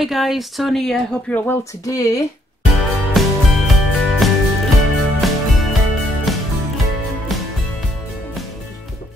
Hi guys, Tonie here. Hope you're well today.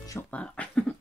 Shut that.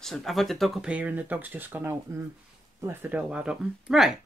so I've had the dog up here and the dog's just gone out and left the door wide open. Right.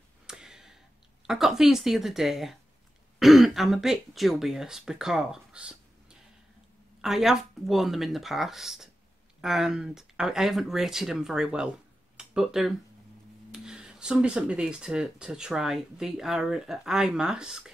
I got these the other day. I'm a bit dubious because I have worn them in the past and I, I haven't rated them very well. But they're somebody sent me these to to try. They are uh, eye mask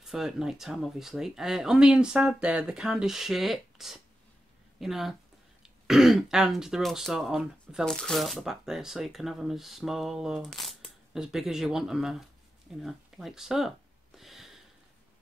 for night time, obviously. Uh, on the inside there, they're kind of shaped, you know, and they're also on Velcro at the back there, so you can have them as small or as big as you want them, uh, you know, like so.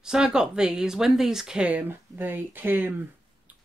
So I got these. When these came, they came.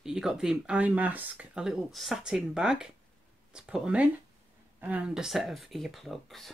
You got the eye mask, a little satin bag to put them in, and a set of earplugs.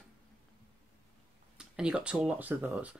And you got two lots of those.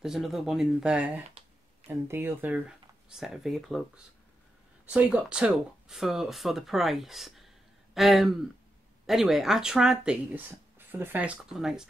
There's another one in there, and the other set of earplugs. So you got two for for the price. Um. Anyway, I tried these for the first couple of nights.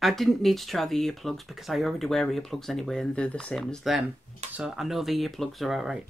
I didn't need to try the earplugs because I already wear earplugs anyway, and they're the same as them. So I know the earplugs are alright.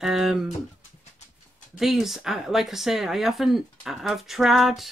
Um, these, like I say, I haven't. I've tried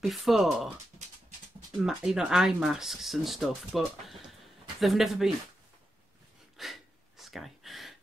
before, you know, eye masks and stuff, but they've never been. Sky,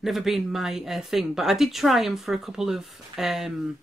never been my uh, thing. But I did try them for a couple of um,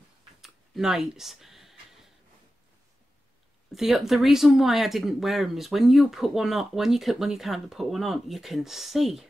nights the the reason why I didn't wear them is when you put one on, when you can, when you can't put one on, you can see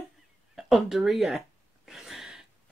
under here.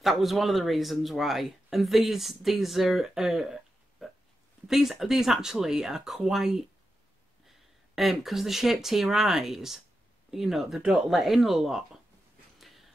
That was one of the reasons why. And these these are uh, these these actually are quite um because the shape to your eyes, you know, they don't let in a lot.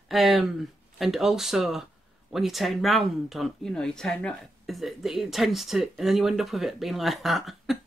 Um, and also when you turn round on, you know, you turn round, it tends to, and then you end up with it being like that.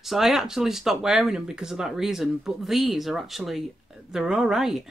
So I actually stopped wearing them because of that reason. But these are actually they're all right.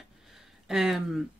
Um,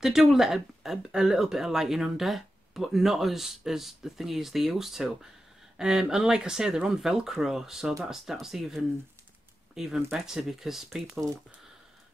they do let a, a, a, little bit of lighting under, but not as as the thing is they used to. Um, and like I say, they're on Velcro, so that's that's even even better because people,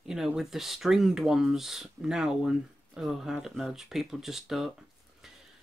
you know, with the stringed ones now and oh I don't know, people just don't.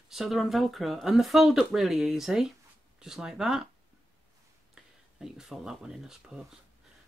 So they're on Velcro and they fold up really easy, just like that. And you can fold that one in, I suppose.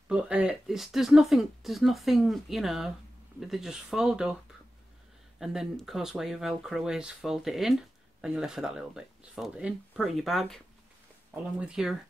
But uh, it's there's nothing, there's nothing, you know, they just fold up, and then of course where your Velcro is, fold it in. Then you're left with that little bit. Fold it in, put it in your bag, along with your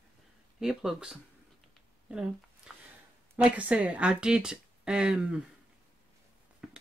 earplugs. You know, like I say, I did. Um,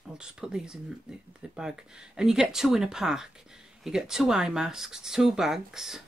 I'll just put these in the, the bag, and you get two in a pack. You get two eye masks, two bags.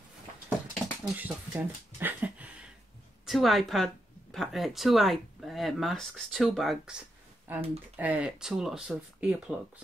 Oh, she's off again. two iPad, uh, two eye uh, masks, two bags, and uh, two lots of earplugs.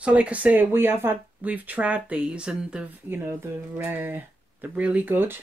So, like I say, we have had we've tried these, and they've you know they're uh, they're really good.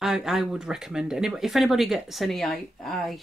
I I would recommend. Anybody, if anybody gets any I I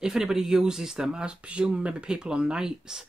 if anybody uses them, I presume maybe people on nights,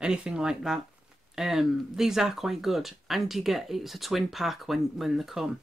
anything like that. Um, these are quite good, and you get it's a twin pack when when they come,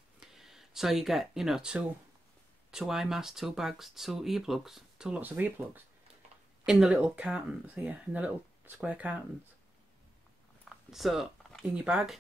so you get you know two two eye masks, two bags, two earplugs, two lots of earplugs in the little cartons here, in the little square cartons. So in your bag,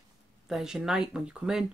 there's your night when you come in.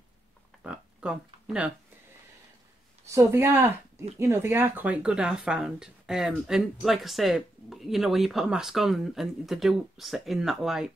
But gone, you know. So they are, you know, they are quite good. I found, um, and like I say, you know, when you put a mask on and they do sit in that light,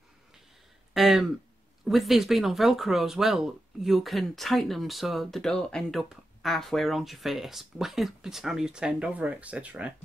um, with these being on Velcro as well, you can tighten them so they don't end up halfway around your face by the time you've turned over, etc.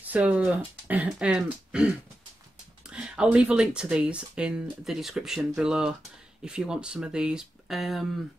So, um, I'll leave a link to these in the description below if you want some of these. Um,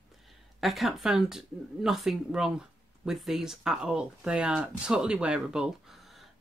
I can't find nothing wrong with these at all. They are totally wearable.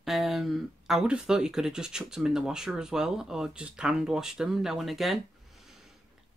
Um, I would have thought you could have just chucked them in the washer as well, or just hand washed them now and again.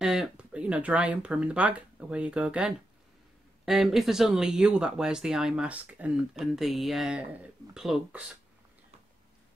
Uh, you know, dry them, put them in the bag, away you go again. Um, if there's only you that wears the eye mask and and the uh, plugs,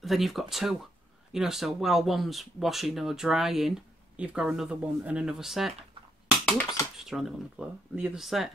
then you've got two. You know, so while one's washing or drying, you've got another one and another set. Oops, I've just thrown it on the floor. The other set.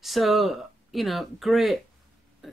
So you know, great.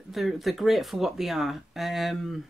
They're they're great for what they are. Um,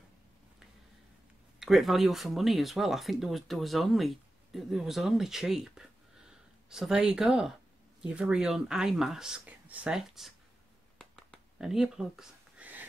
great value for money as well. I think there was there was only there was only cheap. So there you go, your very own eye mask set and earplugs.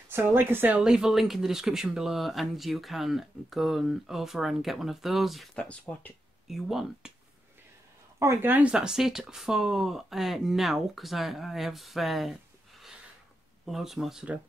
So, like I say, I'll leave a link in the description below, and you can go over and get one of those if that's what you want. Alright, guys, that's it for uh, now because I, I have uh, loads more to do.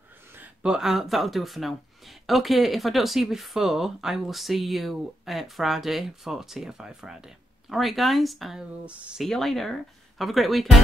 But uh, that'll do for now. Okay, if I don't see you before, I will see you uh, Friday for TFI Friday. Alright, guys, I will see you later. Have a great weekend.